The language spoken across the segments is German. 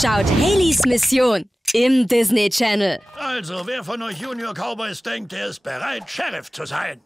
Schaut Haleys Mission im Disney Channel. Also, wer von euch Junior Cowboys denkt, er ist bereit, Sheriff zu sein?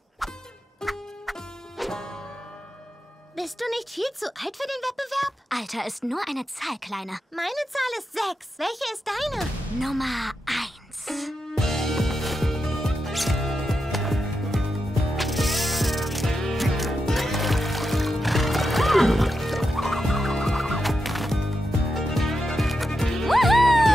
Bist du nicht viel zu alt für den Wettbewerb? Alter ist nur eine Zahl, Kleiner. Meine Zahl ist sechs. Welche ist deine? Nummer eins.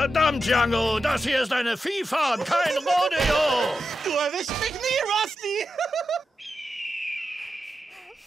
Verdammt, Django, das hier ist eine FIFA und kein Rodeo. Du erwischst mich nie, Rusty!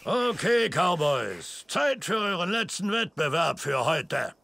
Okay, Cowboys, Zeit für euren letzten Wettbewerb für heute.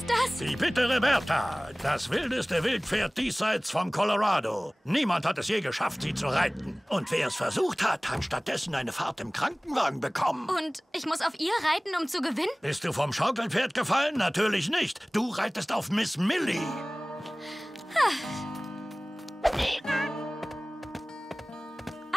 Ist das? Die bittere Bertha, das wildeste Wildpferd diesseits von Colorado. Niemand hat es je geschafft, sie zu reiten. Und wer es versucht hat, hat stattdessen eine Fahrt im Krankenwagen bekommen. Und ich muss auf ihr reiten, um zu gewinnen? Bist du vom Schaukelpferd gefallen? Natürlich nicht. Du reitest auf Miss Millie.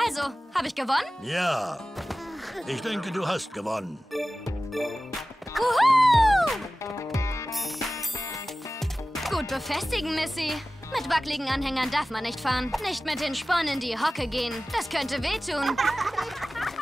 Also, habe ich gewonnen? Ja. Ich denke, du hast gewonnen. Befestigen, Missy. Mit wackeligen Anhängern darf man nicht fahren. Nicht mit den Sporen in die Hocke gehen. Das könnte wehtun.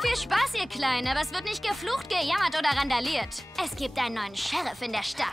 Viel Spaß, ihr Kleinen, aber es wird nicht geflucht, gejammert oder randaliert. Es gibt einen neuen Sheriff in der Stadt.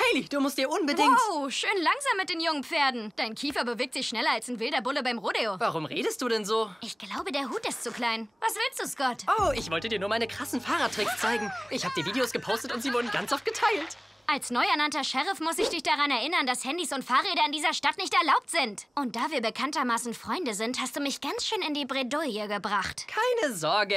Haley, du musst dir unbedingt... Wow, schön langsam mit den jungen Pferden. Dein Kiefer bewegt sich schneller als ein wilder Bulle beim Rodeo. Warum redest du denn so? Ich glaube, der Hut ist zu klein. Was willst du, Scott? Oh, ich wollte dir nur meine krassen Fahrradtricks zeigen. Ich habe die Videos gepostet und sie wurden ganz oft geteilt. Als neu ernannter Sheriff muss ich dich daran erinnern, dass Handys und Fahrräder in dieser Stadt nicht erlaubt sind. Und da wir bekanntermaßen Freunde sind, hast du mich ganz schön in die Bredouille gebracht. Keine Sorge,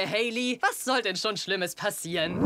Haley. Was soll denn schon Schlimmes passieren?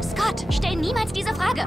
Scott, stell niemals diese Frage.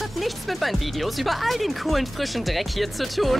Das hat nichts mit meinen Videos über all den coolen, frischen Dreck hier zu tun.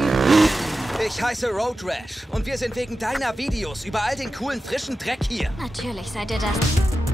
Ich heiße Road Rash und wir sind wegen deiner Videos über all den coolen frischen Dreck hier. Natürlich seid ihr das.